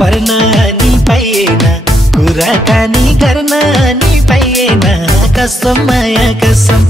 पर्न नि पाइएन कुराकानी गर्न नि पाइएन कसम माया कसम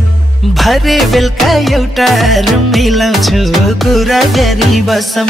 भरे बेलुका एउटा रुम मिलाउँछु। कुरा गरी बसम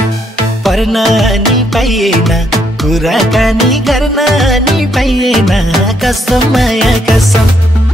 पर्न नि पाइएन कुराकानी गर्न नि पाइएन कसम माया कसम।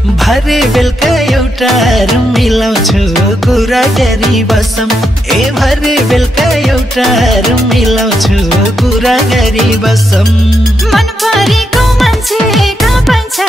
भरे बेलुका एउटा रुम मिलाउँछु कुरा गरी बसम। ए भरे बेलुका एउटा रुम मिलाउँछु कुरा गरी बसम। मन परेको मान्छे कहाँ पाइन्छ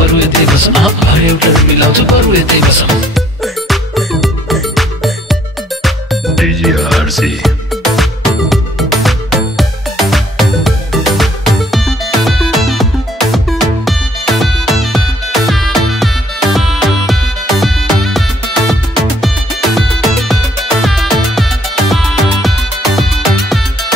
रुम मिलाउँछु बरु यतै कसम अँ, भरे एउटा रुम मिलाउँछु बरु यतै कसम DGRC.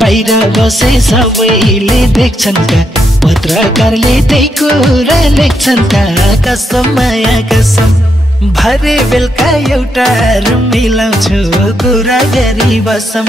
बाहिर बसे सबैले देख्छन् का पत्रकारले त्यही कुरा लेख्छन् कसम माया कसम भरे बेलुका एउटा रुम मिलाउँछु कुरा गरी बसम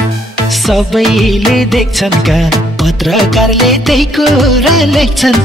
सबैले देख्छन् का पत्रकारले त्यही कुरा लेख्छन्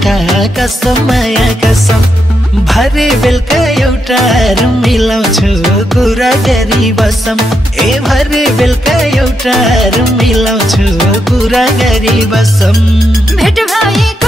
कसम माया कसम भरे बेलुका एउटा रुम मिलाउँछु कुरा गरी बसम ए भरे बेलुका एउटा रुम मिलाउँछु कुरा गरी बसम भेट भएको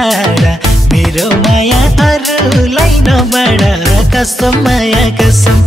भाडा मेरो माया अरूलाई नबाडा कसम माया कसम।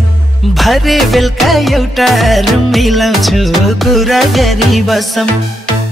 भरे बेलुका एउटा रुम मिलाउँछु कुरा गरी बसम।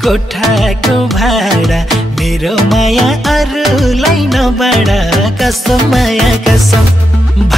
कोठाको भाडा मेरो माया अरूलाई नबाडा कसम माया कसम।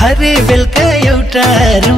भरे बेलुका एउटा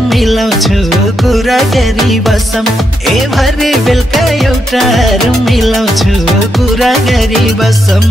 मिलाउँछु कुरा गरी बसम। ए भरे बेलुका एउटा मिलाउँछु कुरा गरी बसम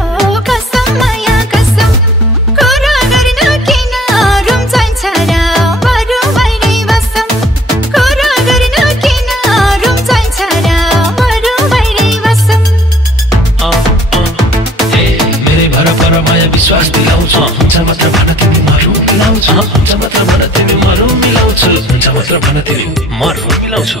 मात्र भन तिमी मरु मिलाउँछु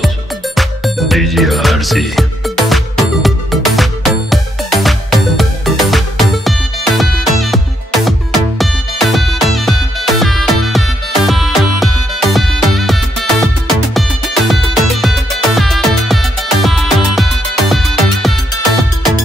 DGRC.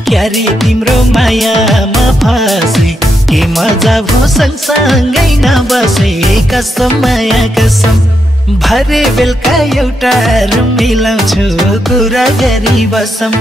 क्यारे तिम्रो मायामा फसे के मजा भो सँगसँगै नबसे कसम माया कसम भरे बेलुका एउटा रुम मिलाउँछु कुरा गरी बसम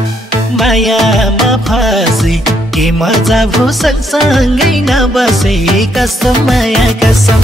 मायामा फसे के मजा भूसक सँगै नबसे कसम माया कसम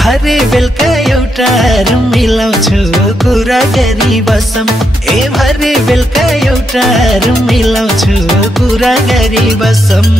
भरे बेलुका एउटा रुम मिलाउँछु कुरा गरी बसम ए भरे बेलुका एउटा रुम मिलाउँछु कुरा गरी बसम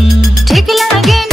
ठिक लाग्यो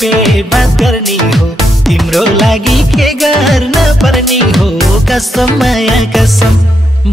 पे बात गर्ने हो तिम्रो लागि के गर्न पर्ने हो? कसम माया कसम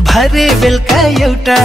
भरे बेलुका एउटा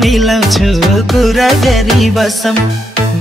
मिलाउँछु कुरा गरी बसम।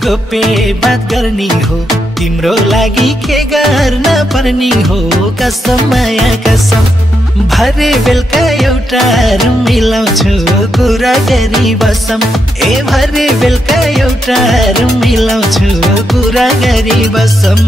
गोपे बात गर्ने हो तिम्रो लागि के गर्न पर्ने हो? कसम माया कसम भरे बेलुका एउटा रुम मिलाउँछु कुरा गरी बसम। ए भरे बेलुका एउटा रुम मिलाउँछु कुरा गरी बसम।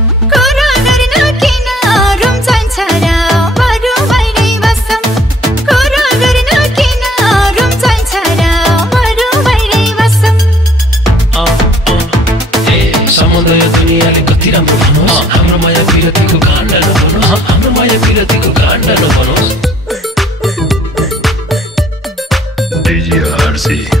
City.